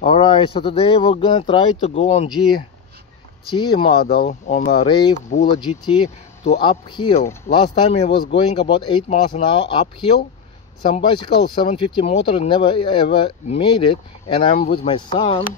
Alright, so today we're gonna try to go on GT model on a RAEV Bullet GT to uphill. Last time it was going about 8 miles an hour uphill. Some bicycle 750 motor never ever made it and I'm with my son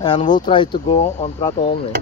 and we'll try to go on throttle only.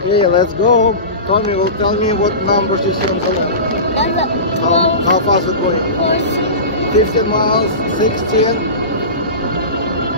Okay, let's go. Tommy will tell me what numbers you see on the left. How, how fast we're going. 15 miles, 16.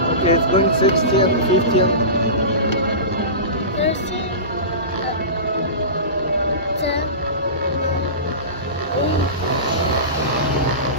Okay, it's going 16, 15. 13, 10, 8,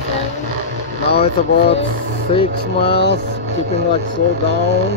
7, Now it's about 6 miles, keeping like slow down.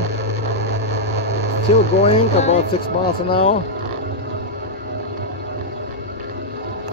Still going about 6 miles an hour.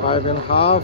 Five and a half.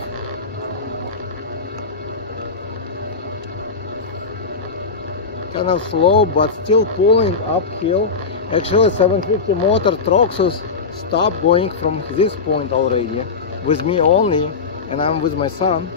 Kind of slow but still pulling uphill. Actually 750 motor Troxus stopped going from this point already. With me only and I'm with my son.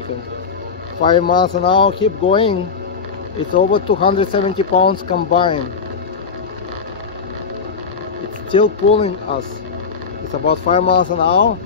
Okay. five miles an hour keep going. It's over 270 pounds combined. It's still pulling us. It's about five miles an hour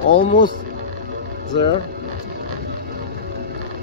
almost there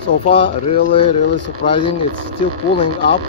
so far really really surprising. It's still pulling up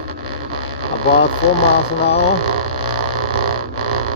about 4 miles hour.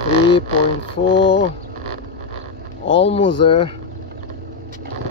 3.4 almost there.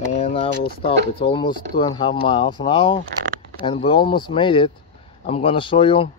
And I will stop. It's almost two and a half miles hour. And we almost made it. I'm gonna show you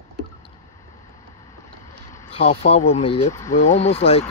how far we made it. We're almost like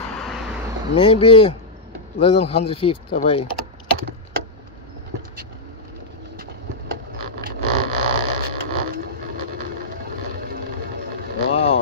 maybe less than 100 feet away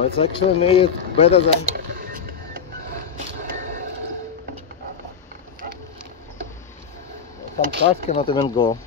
it's actually made it better than some cars cannot even go.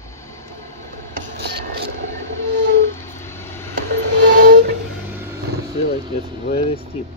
See, like it's very steep.